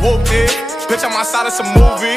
whooped it, bitch, I'm outside of some movie.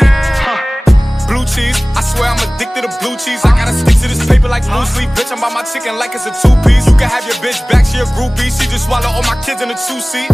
Blue cheese, I swear I'm addicted to blue cheese. I gotta stick to this paper like blue sleep. Bitch, I'm by my chicken like it's a two piece. You can have your bitch back, she a groupie. She just swallow all my kids in a two seat.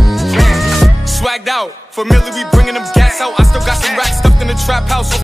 Swagged out, familiar, we bringing them gas out. I still got some racks stuffed in the trap house.